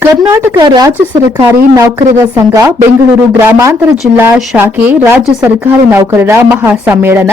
ಕರ್ನಾಟಕ ರಾಜ್ಯ ಸರ್ಕಾರಿ ನೌಕರರ ಸಂಘ, ಬೆಂಗಳೂರು ಗ್ರಾಮಾಂತರ ಜಿಲ್ಲಾ ಶಾಖೆ ರಾಜ್ಯ ಸರ್ಕಾರಿ ನೌಕರರ ಮಹಾಸಮ್ಮೇಳನ.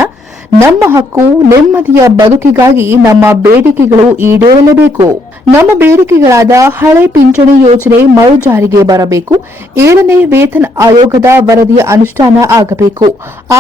ನಮ್ಮ ಹಕ್ಕು, ನೆಮ್ಮದಿಯ ಬದುಕಿಗಾಗಿ ನಮ್ಮ ಬೇಡಿಕೆಗಳು ಈಡೇರಲೇಬೇಕು. ನಮ್ಮ ಬೇಡಿಕೆಗಳಾದ ಹಳೆ ಪಿಂಚಣಿ ಯೋಜನೆ ಮರು ಜಾರಿಗೆ ಬರಬೇಕು. ಏಳನೇ ವೇತನ ಆಯೋಗದ ವರದಿಯ ಅನುಷ್ಠಾನ ಆಗಬೇಕು.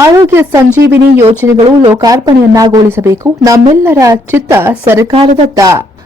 ಆರೋಗ್ಯ ಸಂಜೀವಿನಿ ಯೋಜನೆಗಳು ಲೋಕಾರ್ಪಣೆಯನ್ನಾಗೊಳಿಸಬೇಕು. ನಮ್ಮೆಲ್ಲರ ಚಿತ್ತ ಸರ್ಕಾರದತ್ತ.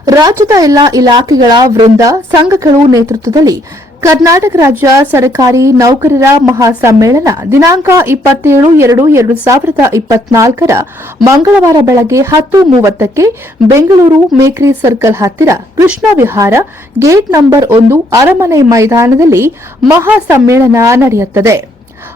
ರಾಜ್ಯದ ಎಲ್ಲಾ ಇಲಾಖೆಗಳ ವೃಂದ ಸಂಘಗಳು ನೇತೃತ್ವದಲ್ಲಿ ಕರ್ನಾಟಕ ರಾಜ್ಯ ಸರ್ಕಾರಿ ನೌಕರರ ಮಹಾಸಮ್ಮೇಳನ ದಿನಾಂಕ ಇಪ್ಪತ್ತೇಳು ಎರಡು ಎರಡು ಸಾವಿರದ ಇಪ್ಪತ್ನಾಲ್ಕರ ಮಂಗಳವಾರ ಬೆಳಗ್ಗೆ ಹತ್ತು ಮೂವತ್ತಕ್ಕೆ ಬೆಂಗಳೂರು ಮೇಕ್ರಿ ಸರ್ಕಲ್ ಹತ್ತಿರ ಕೃಷ್ಣ ವಿಹಾರ ಗೇಟ್ ನಂಬರ್ ಒಂದು ಅರಮನೆ ಮೈದಾನದಲ್ಲಿ ಮಹಾಸಮ್ಮೇಳನ ನಡೆಯುತ್ತದೆ.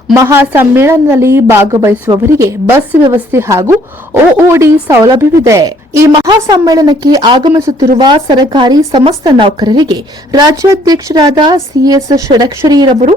ಮಹಾಸಮ್ಮೇಳನದಲ್ಲಿ ಭಾಗವಹಿಸುವವರಿಗೆ ಬಸ್ ವ್ಯವಸ್ಥೆ ಹಾಗೂ ಒಒಡಿ ಸೌಲಭ್ಯವಿದೆ. ಈ ಮಹಾಸಮ್ಮೇಳನಕ್ಕೆ ಆಗಮಿಸುತ್ತಿರುವ ಸರ್ಕಾರಿ ಸಮಸ್ತ ನೌಕರರಿಗೆ ರಾಜ್ಯಾಧ್ಯಕ್ಷರಾದ ಸಿಎಸ್ ಷಡಕ್ಷರಿರವರು,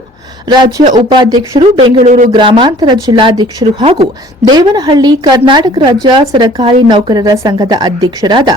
ರಾಜ್ಯ ಉಪಾಧ್ಯಕ್ಷರು, ಬೆಂಗಳೂರು ಗ್ರಾಮಾಂತರ ಜಿಲ್ಲಾಧ್ಯಕ್ಷರು ಹಾಗೂ ದೇವನಹಳ್ಳಿ ಕರ್ನಾಟಕ ರಾಜ್ಯ ಸರ್ಕಾರಿ ನೌಕರರ ಸಂಘದ ಅಧ್ಯಕ್ಷರಾದ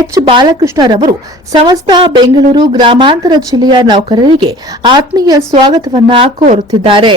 ಎಚ್ ಬಾಲಕೃಷ್ಣರವರು ಸಮಸ್ತ ಬೆಂಗಳೂರು ಗ್ರಾಮಾಂತರ ಜಿಲ್ಲೆಯ ನೌಕರರಿಗೆ ಆತ್ಮೀಯ ಸ್ವಾಗತವನ್ನು ಕೋರುತ್ತಿದ್ದಾರೆ.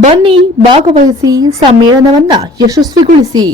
ಬನ್ನಿ ಭಾಗವಹಿಸಿ ಸಮ್ಮೇಳನವನ್ನ ಯಶಸ್ವಿಗೊಳಿಸಿ.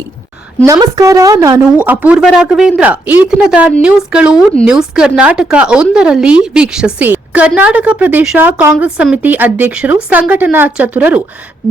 ನಮಸ್ಕಾರ, ನಾನು ಅಪೂರ್ವ ರಾಘವೇಂದ್ರ. ಈ ದಿನದ ನ್ಯೂಸ್ಗಳು ನ್ಯೂಸ್ ಕರ್ನಾಟಕ ಒಂದರಲ್ಲಿ ವೀಕ್ಷಿಸಿ. ಕರ್ನಾಟಕ ಪ್ರದೇಶ ಕಾಂಗ್ರೆಸ್ ಸಮಿತಿ ಅಧ್ಯಕ್ಷರು, ಸಂಘಟನಾ ಚತುರರು,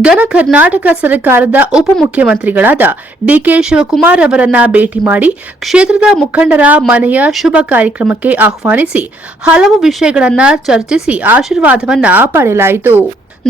ಘನ ಕರ್ನಾಟಕ ಸರ್ಕಾರದ ಉಪಮುಖ್ಯಮಂತ್ರಿಗಳಾದ ಡಿಕೆ ಶಿವಕುಮಾರ್ ಅವರನ್ನ ಭೇಟಿ ಮಾಡಿ ಕ್ಷೇತ್ರದ ಮುಖಂಡರ ಮನೆಯ ಶುಭ ಕಾರ್ಯಕ್ರಮಕ್ಕೆ ಆಹ್ವಾನಿಸಿ ಹಲವು ವಿಷಯಗಳನ್ನು ಚರ್ಚಿಸಿ ಆಶೀರ್ವಾದವನ್ನ ಪಡೆಯಲಾಯಿತು.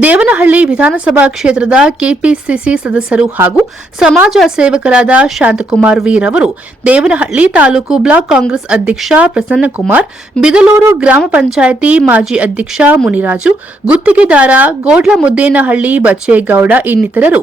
ದೇವನಹಳ್ಳಿ ವಿಧಾನಸಭಾ ಕ್ಷೇತ್ರದ ಕೆಪಿಸಿಸಿ ಸದಸ್ಯರು ಹಾಗೂ ಸಮಾಜ ಸೇವಕರಾದ ಶಾಂತಕುಮಾರ್ ವೀರ್ ಅವರು ದೇವನಹಳ್ಳಿ ತಾಲೂಕು ಬ್ಲಾಕ್ ಕಾಂಗ್ರೆಸ್ ಅಧ್ಯಕ್ಷ ಪ್ರಸನ್ನಕುಮಾರ್, ಬಿದಲೂರು ಗ್ರಾಮ ಪಂಚಾಯಿತಿ ಮಾಜಿ ಅಧ್ಯಕ್ಷ ಮುನಿರಾಜು, ಗುತ್ತಿಗೆದಾರ ಗೋಡ್ಲಮುದ್ದೇನಹಳ್ಳಿ ಬಚ್ಚೇಗೌಡ ಇನ್ನಿತರರು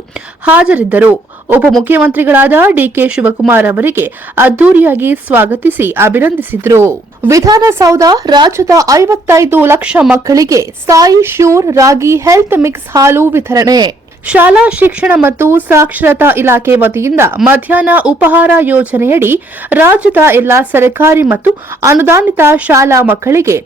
ಹಾಜರಿದ್ದರು. ಉಪಮುಖ್ಯಮಂತ್ರಿಗಳಾದ ಡಿಕೆ ಶಿವಕುಮಾರ್ ಅವರಿಗೆ ಅದ್ದೂರಿಯಾಗಿ ಸ್ವಾಗತಿಸಿ ಅಭಿನಂದಿಸಿದರು. ವಿಧಾನಸೌಧ ರಾಜ್ಯದ ಐವತ್ತೈದು ಲಕ್ಷ ಮಕ್ಕಳಿಗೆ Sai Sure ragi health mix ಹಾಲು ವಿತರಣೆ. ಶಾಲಾ ಶಿಕ್ಷಣ ಮತ್ತು ಸಾಕ್ಷರತಾ ಇಲಾಖೆ ವತಿಯಿಂದ ಮಧ್ಯಾಹ್ನ ಉಪಹಾರ ಯೋಜನೆಯಡಿ ರಾಜ್ಯದ ಎಲ್ಲಾ ಸರ್ಕಾರಿ ಮತ್ತು ಅನುದಾನಿತ ಶಾಲಾ ಮಕ್ಕಳಿಗೆ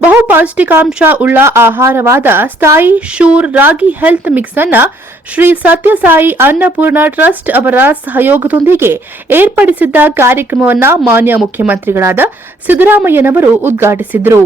ಬಹುಪೌಷ್ಟಿಕಾಂಶ ಉಳ್ಳ ಆಹಾರವಾದ ಸ್ಥಾಯಿ ಶೂರ್ ರಾಗಿ ಹೆಲ್ತ್ ಮಿಕ್ಸ್ ಅನ್ನ ಶ್ರೀ ಸತ್ಯಸಾಯಿ ಅನ್ನಪೂರ್ಣ ಟ್ರಸ್ಟ್ ಅವರ ಸಹಯೋಗದೊಂದಿಗೆ ಏರ್ಪಡಿಸಿದ್ದ ಕಾರ್ಯಕ್ರಮವನ್ನು ಮಾನ್ಯ ಮುಖ್ಯಮಂತ್ರಿಗಳಾದ ಸಿದ್ದರಾಮಯ್ಯನವರು ಉದ್ಘಾಟಿಸಿದರು.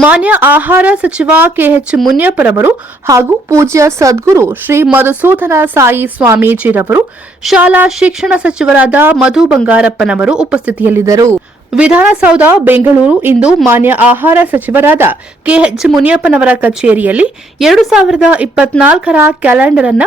ಮಾನ್ಯ ಆಹಾರ ಸಚಿವ ಕೆಎಚ್ ಮುನಿಯಪ್ಪರವರು ಹಾಗೂ ಪೂಜ್ಯ ಸದ್ಗುರು ಶ್ರೀ ಮಧುಸೂದನ ಸಾಯಿ ಸ್ವಾಮೀಜಿರವರು, ಶಾಲಾ ಶಿಕ್ಷಣ ಸಚಿವರಾದ ಮಧು ಬಂಗಾರಪ್ಪನವರು ಉಪಸ್ಥಿತಿಯಲ್ಲಿದ್ದರು. ವಿಧಾನಸೌಧ, ಬೆಂಗಳೂರು ಇಂದು ಮಾನ್ಯ ಆಹಾರ ಸಚಿವರಾದ ಕೆಎಚ್ ಮುನಿಯಪ್ಪನವರ ಕಚೇರಿಯಲ್ಲಿ ಎರಡು ಸಾವಿರದ ಇಪ್ಪತ್ನಾಲ್ಕರ ಕ್ಯಾಲೆಂಡರ್ ಅನ್ನ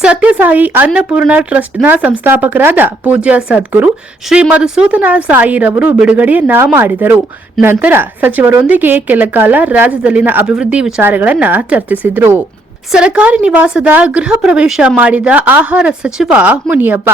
ಸತ್ಯಸಾಯಿ ಅನ್ನಪೂರ್ಣ ಟ್ರಸ್ಟ್ನ ಸಂಸ್ಥಾಪಕರಾದ ಪೂಜ್ಯ ಸದ್ಗುರು ಶ್ರೀ ಮಧುಸೂದನ ಸಾಯಿರವರು ಬಿಡುಗಡೆಯನ್ನ ಮಾಡಿದರು. ನಂತರ ಸಚಿವರೊಂದಿಗೆ ಕೆಲಕಾಲ ರಾಜ್ಯದಲ್ಲಿನ ಅಭಿವೃದ್ಧಿ ವಿಚಾರಗಳನ್ನು ಚರ್ಚಿಸಿದರು. ಸರ್ಕಾರಿ ನಿವಾಸದ ಗೃಹ ಪ್ರವೇಶ ಮಾಡಿದ ಆಹಾರ ಸಚಿವ ಮುನಿಯಪ್ಪ.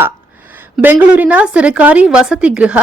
ಬೆಂಗಳೂರಿನ ಸರ್ಕಾರಿ ವಸತಿ ಗೃಹ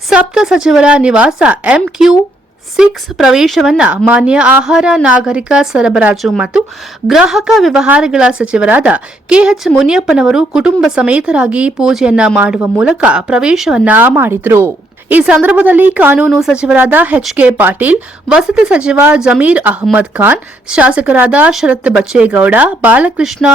ಸಪ್ತ ಸಚಿವರ ನಿವಾಸ ಎಂಕ್ಯೂ ಸಿಕ್ಸ್ ಪ್ರವೇಶವನ್ನ ಮಾನ್ಯ ಆಹಾರ ನಾಗರಿಕ ಸರಬರಾಜು ಮತ್ತು ಗ್ರಾಹಕ ವ್ಯವಹಾರಗಳ ಸಚಿವರಾದ ಕೆಎಚ್ ಮುನಿಯಪ್ಪನವರು ಕುಟುಂಬ ಸಮೇತರಾಗಿ ಪೂಜೆಯನ್ನ ಮಾಡುವ ಮೂಲಕ ಪ್ರವೇಶವನ್ನ ಮಾಡಿದರು. ಈ ಸಂದರ್ಭದಲ್ಲಿ ಕಾನೂನು ಸಚಿವರಾದ ಎಚ್ ಕೆ ಪಾಟೀಲ್, ವಸತಿ ಸಚಿವ ಜಮೀರ್ ಅಹ್ಮದ್ ಖಾನ್, ಶಾಸಕರಾದ ಶರತ್ ಬಚ್ಚೇಗೌಡ, ಬಾಲಕೃಷ್ಣ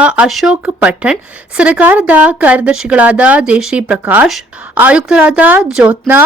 ಅಶೋಕ್ ಪಠಣ್ ಸರ್ಕಾರದ ಕಾರ್ಯದರ್ಶಿಗಳಾದ ದೇಶಿ ಪ್ರಕಾಶ್, ಆಯುಕ್ತರಾದ ಜ್ಯೋತ್ನಾ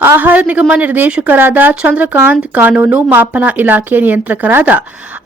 ಆಹಾರ ನಿಗಮ ನಿರ್ದೇಶಕರಾದ ಚಂದ್ರಕಾಂತ್ ಕಾನೂನು ಮಾಪನ ಇಲಾಖೆ ನಿಯಂತ್ರಕರಾದ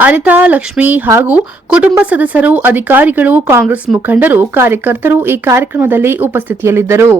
ಅನಿತಾ ಲಕ್ಷ್ಮಿ ಹಾಗೂ ಕುಟುಂಬ ಸದಸ್ಯರು, ಅಧಿಕಾರಿಗಳು, ಕಾಂಗ್ರೆಸ್ ಮುಖಂಡರು, ಕಾರ್ಯಕರ್ತರು ಈ ಕಾರ್ಯಕ್ರಮದಲ್ಲಿ ಉಪಸ್ಥಿತಿಯಲ್ಲಿದ್ದರು.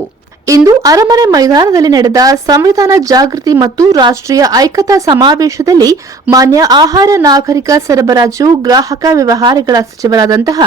ಇಂದು ಅರಮನೆ ಮೈದಾನದಲ್ಲಿ ನಡೆದ ಸಂವಿಧಾನ ಜಾಗೃತಿ ಮತ್ತು ರಾಷ್ಟ್ರೀಯ ಐಕ್ಯತಾ ಸಮಾವೇಶದಲ್ಲಿ ಮಾನ್ಯ ಆಹಾರ ನಾಗರಿಕ ಸರಬರಾಜು, ಗ್ರಾಹಕ ವ್ಯವಹಾರಗಳ ಸಚಿವರಾದಂತಹ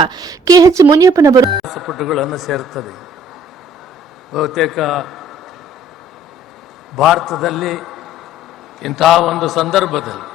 ಕೆಎಚ್ ಮುನಿಯಪ್ಪನವರು ಭಾರತದಲ್ಲಿ ಇಂತಹ ಒಂದು ಸಂದರ್ಭದಲ್ಲಿ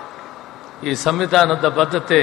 ಈ ಸಂವಿಧಾನದ ಬದ್ಧತೆ,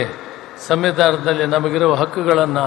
ಸಂವಿಧಾನದಲ್ಲಿ ನಮಗಿರುವ ಹಕ್ಕುಗಳನ್ನು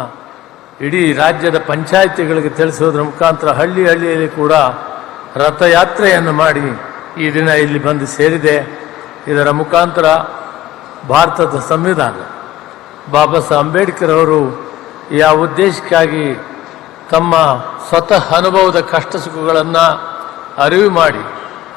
ಇಡೀ ರಾಜ್ಯದ ಪಂಚಾಯಿತಿಗಳಿಗೆ ತಿಳಿಸುವುದರ ಮುಖಾಂತರ ಹಳ್ಳಿ ಹಳ್ಳಿಯಲ್ಲಿ ಕೂಡ ರಥಯಾತ್ರೆಯನ್ನು ಮಾಡಿ ಈ ದಿನ ಇಲ್ಲಿ ಬಂದು ಸೇರಿದೆ. ಇದರ ಮುಖಾಂತರ ಭಾರತದ ಸಂವಿಧಾನ. ಬಾಬಾ ಸಾಹೇಬ್ ಅಂಬೇಡ್ಕರ್ ಅವರು ಯಾವ ಉದ್ದೇಶಕ್ಕಾಗಿ ತಮ್ಮ ಸ್ವತಃ ಅನುಭವದ ಕಷ್ಟ ಸುಖಗಳನ್ನು ಅರಿವು ಮಾಡಿ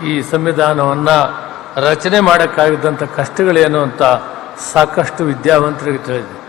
ಈ ಸಂವಿಧಾನವನ್ನು ರಚನೆ ಮಾಡೋಕ್ಕಾಗಿದ್ದಂಥ ಕಷ್ಟಗಳೇನು ಅಂತ ಸಾಕಷ್ಟು ವಿದ್ಯಾವಂತರಿಗೆ ತಿಳಿದಿದೆ.